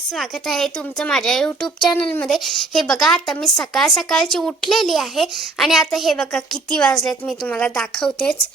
स्वागत आहे तुमचं माझ्या यूट्यूब चॅनलमध्ये हे बघा आता मी सकाळ सकाळची उठलेली आहे आणि आता हे बघा किती वाजलेत मी तुम्हाला दाखवतेच.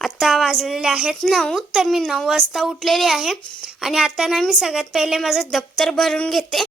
आता वाजलेले आहेत नऊ तर मी नऊ वाजता उठलेली आहे आणि आता ना मी सगळ्यात पहिले माझं दप्तर भरून घेते.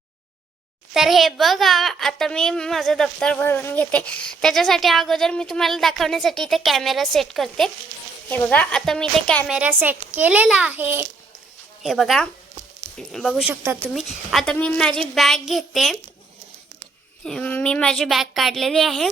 तर हे बघा आता मी माझं दप्तर भरून घेते. त्याच्यासाठी अगोदर मी तुम्हाला दाखवण्यासाठी इथे कॅमेरा सेट करते. हे बघा आता मी इथे कॅमेरा सेट केलेला आहे. हे बघा. बघू शकता तुम्ही. आता मी माझी बॅग घेते. मी माझी बॅग काढलेली आहे.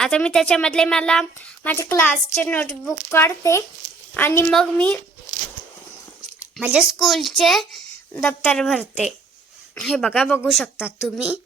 आता मी त्याच्यामधले मला माझ्या क्लासचे नोटबुक काढते. आणि मग मी माझ्या स्कूलचे दप्तर भरते. हे बघा बघू शकता तुम्ही.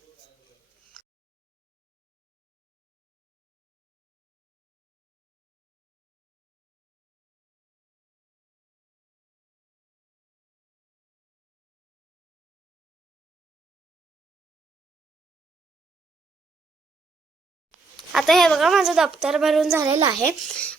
आता हे बघा माझं दप्तर भरून झालेलं आहे.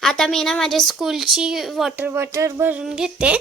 आता मी ना माझ्या स्कूलची वॉटर बॉटल भरून घेते.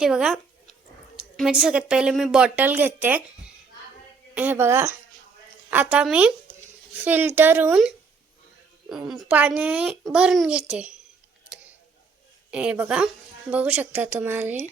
हे बघा म्हणजे सगळ्यात पहिले मी बॉटल घेते. हे बघा आता मी फिल्टरहून पाणी भरून घेते. हे बघा बघू शकता तुम्हाला?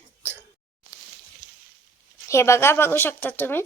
हे बघा बघू शकता तुम्ही?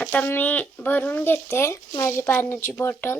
आता मी भरून घेते माझी पाण्याची बॉटल.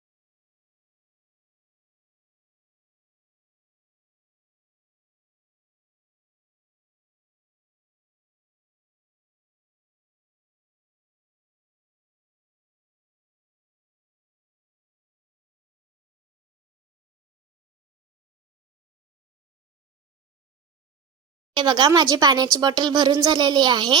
हे बघा माझी पाण्याची बॉटल भरून झालेली आहे.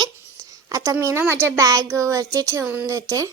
आता मी ना माझ्या बॅगवरती ठेवून देते.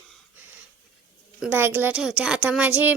बॅगला ठेवते. आता माझी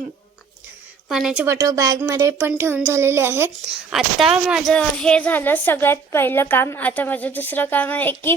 पाण्याची बॉटल बॅगमध्ये पण ठेवून झालेली आहे. आता माझं हे झालं सगळ्यात पहिलं काम. आता माझं दुसरं काम आहे की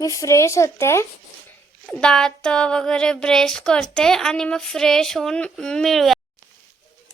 मी फ्रेश होते. दात वगैरे ब्रश करते आणि मग फ्रेश होऊन मिळूया.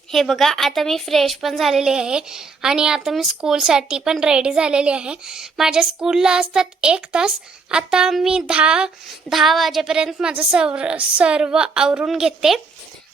हे बघा आता मी फ्रेश पण झालेली आहे आणि आता मी स्कूलसाठी पण रेडी झालेली आहे. माझ्या स्कूलला असतात एक तास. आता मी दहा दहा वाजेपर्यंत माझं सर्व सर्व आवरून घेते.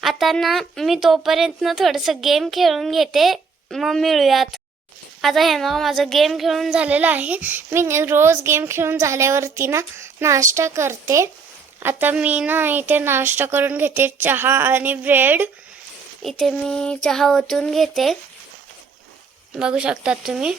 आता ना मी तोपर्यंत ना थोडंसं गेम खेळून घेते. मग मिळूयात. आता हे मग माझं गेम खेळून झालेलं आहे. मी रोज गेम खेळून झाल्यावरती ना नाश्ता करते. आता मी ना इथे नाश्ता करून घेते चहा आणि ब्रेड इथे मी चहा ओतून घेते. बघू शकतात तुम्ही.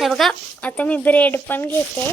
हे बघा आता मी ब्रेड पण घेते.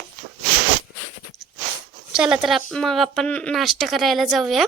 चला तर आप- मग आपण नाश्ता करायला जाऊया.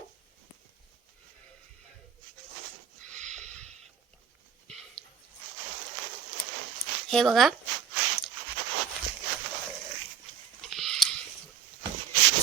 हे बघा.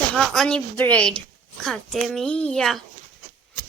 चहा आणि ब्रेड खाते मी. या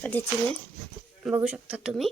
पद्धतीने. बघू शकता तुम्ही.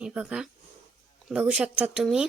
हे बघा. बघू शकता तुम्ही.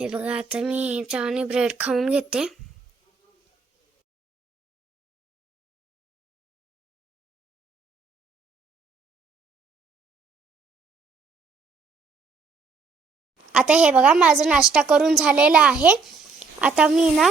हे बघा आता मी चहा आणि ब्रेड खाऊन घेते. आता हे बघा माझं नाश्ता करून झालेला आहे. आता मी ना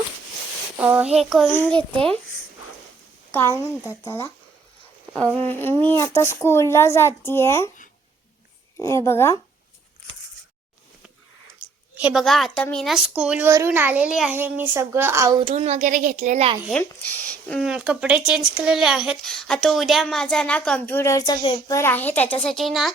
हे करून घेते. काय म्हणतात त्याला? मी आता स्कूलला जाते आहे हे बघा. हे बघा आता मी ना स्कूलवरून आलेली आहे. मी सगळं आवरून वगैरे घेतलेलं आहे. कपडे चेंज केलेले आहेत. आता उद्या माझा ना कम्प्युटरचा पेपर आहे. त्याच्यासाठी ना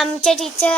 आमच्या टीचर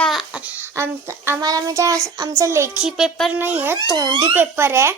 आम आम्हाला म्हणजे आमचा लेखी पेपर नाही आहे तोंडी पेपर आहे.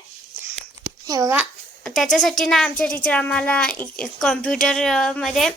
हे बघा त्याच्यासाठी ना आमच्या टीचर आम्हाला कम्प्युटरमध्ये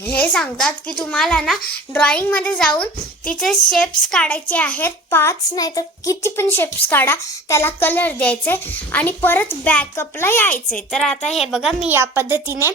हे सांगतात की तुम्हाला ना ड्रॉइंगमध्ये जाऊन तिथे शेप्स काढायचे आहेत पाच नाही तर किती पण शेप्स काढा त्याला कलर द्यायचे आणि परत बॅकअपला यायचे. तर आता हे बघा मी या पद्धतीने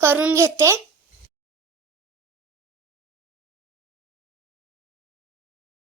करून घेते.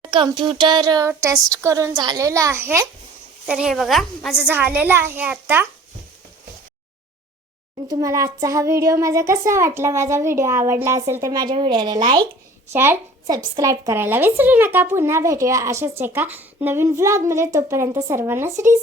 कम्प्युटर टेस्ट करून झालेलं आहे. तर हे बघा माझं झालेलं आहे आता. तुम्हाला आजचा हा व्हिडिओ माझा कसा वाटला? माझा व्हिडिओ आवडला असेल तर माझ्या व्हिडिओला लाईक शेअर सबस्क्राईब करायला विसरू नका. पुन्हा भेटूया अशाच एका नवीन व्लॉगमध्ये तोपर्यंत सर्वांना सिरीज